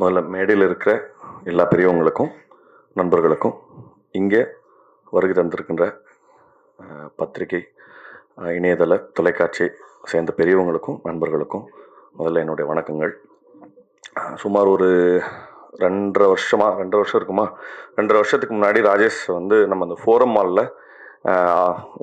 முதல்ல மேடையில் இருக்கிற எல்லா பெரியவங்களுக்கும் நண்பர்களுக்கும் இங்கே வருகை தந்திருக்கின்ற பத்திரிகை இணையதள தொலைக்காட்சி சேர்ந்த பெரியவங்களுக்கும் நண்பர்களுக்கும் முதல்ல என்னுடைய வணக்கங்கள். சுமார் ஒரு ரெண்டரை வருஷமா ரெண்டரை வருஷம் இருக்குமா? ரெண்டரை வருஷத்துக்கு முன்னாடி ராஜேஷ் வந்து நம்ம அந்த ஃபோரம் மாலில்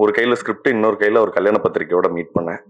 ஒரு கையில் ஸ்கிரிப்ட் இன்னொரு கையில் ஒரு கல்யாண பத்திரிக்கையோட மீட் பண்ணேன்.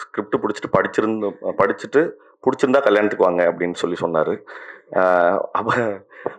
ஸ்கிரிப்ட் பிடிச்சிட்டு படிச்சிருந்து படிச்சுட்டு பிடிச்சிருந்தா கல்யாணத்துக்கு வாங்க அப்படின்னு சொல்லி சொன்னார்.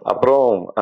அப்புறம்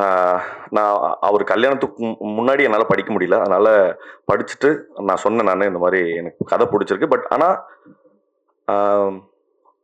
நான் அவர் கல்யாணத்துக்கு முன்னாடி என்னால் படிக்க முடியல. அதனால் படிச்சுட்டு நான் சொன்னேன் நான் இந்த மாதிரி எனக்கு கதை பிடிச்சிருக்கு. பட் ஆனால்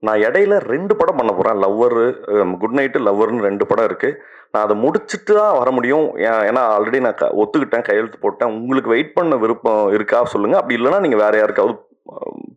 நான் இடையில ரெண்டு படம் பண்ண போகிறேன் லவ்வர் குட் நைட்டு லவ்வர்னு ரெண்டு படம் இருக்குது நான் அதை முடிச்சுட்டு தான் வர முடியும். ஏன்- ஏன்னா ஆல்ரெடி நான் க- ஒத்துக்கிட்டேன் கையெழுத்து போட்டேன். உங்களுக்கு வெயிட் பண்ண விருப்பம் இருக்கா சொல்லுங்கள் அப்படி இல்லைன்னா நீங்கள் வேற யாருக்காவது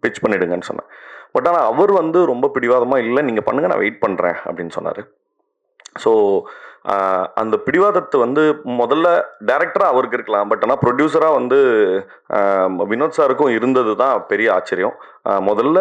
பிச் பண்ணிடுங்கன்னு சொன்னேன். பட் ஆனால் அவர் வந்து ரொம்ப பிடிவாதமாக இல்லை நீங்கள் பண்ணுங்கள் நான் வெயிட் பண்ணுறேன் அப்படின்னு சொன்னார். ஸோ அந்த பிடிவாதத்தை வந்து முதல்ல டேரக்டராக அவருக்கு இருக்கலாம். பட் ஆனால் ப்ரொடியூசராக வந்து வினோத் சாருக்கும் இருந்தது தான் பெரிய ஆச்சரியம். முதல்ல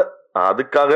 அதுக்காக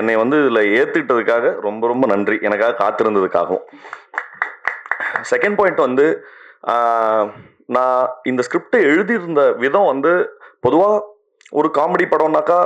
என்னை வந்து இதில் ஏற்றுக்கிட்டதுக்காக ரொம்ப ரொம்ப நன்றி. எனக்காக காத்திருந்ததுக்காகவும். செகண்ட் பாயிண்ட் வந்து நான் இந்த ஸ்கிரிப்டை எழுதியிருந்த விதம் வந்து பொதுவாக ஒரு காமெடி படம்னாக்கா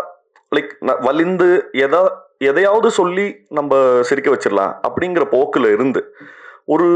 லைக் வலிந்து எதா எதையாவது சொல்லி நம்ம சிரிக்க வச்சிடலாம் அப்படிங்கிற போக்கில் இருந்து ஒரு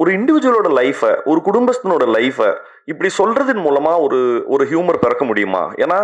ஒரு இண்டிவிஜுவலோட லைஃபை ஒரு குடும்பஸ்தனோட லைஃபை இப்படி சொல்றதன் மூலமா ஒரு ஒரு ஹியூமர் பிறக்க முடியுமா? ஏன்னா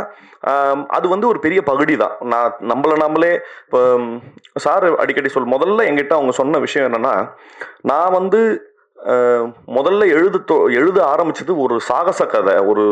அது வந்து ஒரு பெரிய பகுதி தான். நான் நம்மளை நாமளே இப்போ சார் அடிக்கடி சொல் முதல்ல என்கிட்ட அவங்க சொன்ன விஷயம் என்னன்னா நான் வந்து முதல்ல எழுது எழுத ஆரம்பிச்சது ஒரு சாகச கதை ஒரு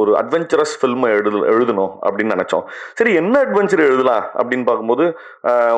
ஒரு அட்வென்ச்சரஸ் ஃபில்மை எழுது எழுதணும் அப்படின்னு நினைச்சோம். சரி என்ன அட்வென்ச்சர் எழுதலாம் அப்படின்னு பார்க்கும்போது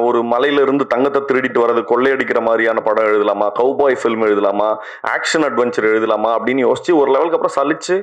ஒரு மலையிலிருந்து தங்கத்தை திருடிட்டு வர்றது கொள்ளையடிக்கிற மாதிரியான படம் எழுதலாமா கவுபாய் ஃபில்ம் எழுதலாமா ஆக்ஷன் அட்வென்ச்சர் எழுதலாமா அப்படின்னு யோசிச்சு ஒரு லெவலுக்கு அப்புறம் சலிச்சு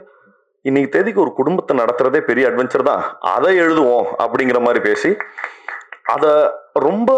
இன்னைக்கு தேதிக்கு ஒரு குடும்பத்தை நடத்துறதே பெரிய அட்வென்ச்சர் தான். அதை எழுதுவோம் அப்படிங்கிற மாதிரி பேசி அதை ரொம்ப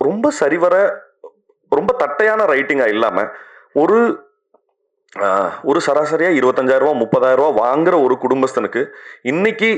ரொம்ப சரிவர ரொம்ப தட்டையான ரைட்டிங்காக இல்லாமல் ஒரு ஒரு சராசரியாக இருபத்தஞ்சாயிரம் ரூபா முப்பதாயிரம் ரூபா வாங்குற ஒரு குடும்பஸ்தனுக்கு இன்னைக்கு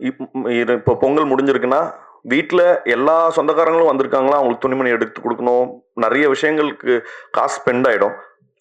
இப்- இது இப்போ பொங்கல் முடிஞ்சிருக்குன்னா வீட்டில் எல்லா சொந்தக்காரங்களும் வந்திருக்காங்களா? அவங்களுக்கு துணிமணி எடுத்து கொடுக்கணும். நிறைய விஷயங்களுக்கு காசு ஸ்பெண்ட் ஆகிடும்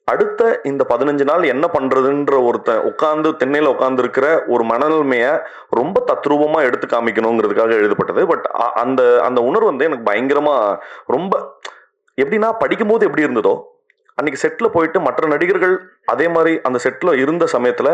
அடுத்த இந்த பதினஞ்சு நாள் என்ன பண்ணுறதுன்ற ஒருத்தன் உட்காந்து தென்னையில் உட்காந்துருக்கிற ஒரு மனநிலைமையை ரொம்ப தத்ரூபமாக எடுத்து காமிக்கணுங்கிறதுக்காக எழுதப்பட்டது. பட் அந்த அந்த உணர்வு வந்து எனக்கு பயங்கரமாக ரொம்ப எப்படின்னா படிக்கும்போது எப்படி இருந்ததோ அன்னைக்கு செட்டில் போயிட்டு மற்ற நடிகர்கள் அதே மாதிரி அந்த செட்டில் இருந்த சமயத்தில்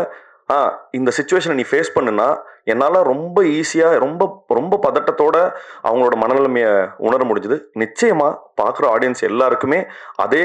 ஆ இந்த சுச்சுவேஷனை நீ ஃபேஸ் பண்ணுனா என்னால் ரொம்ப ஈஸியாக ரொம்ப ரொம்ப பதட்டத்தோட அவங்களோட மனநிலைமையை உணர முடிஞ்சுது. நிச்சயமாக பார்க்குற ஆடியன்ஸ் எல்லாருக்குமே அதே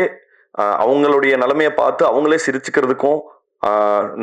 அவங்களுடைய நிலைமையை பார்த்து அவங்களே சிரிச்சுக்கிறதுக்கும்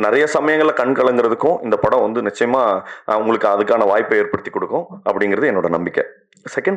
நிறைய சமயங்களில் கண் கலங்குறதுக்கும் இந்த படம் வந்து நிச்சயமாக உங்களுக்கு அதுக்கான வாய்ப்பை ஏற்படுத்தி கொடுக்கும். அப்படிங்கிறது என்னோட நம்பிக்கை. செகண்ட்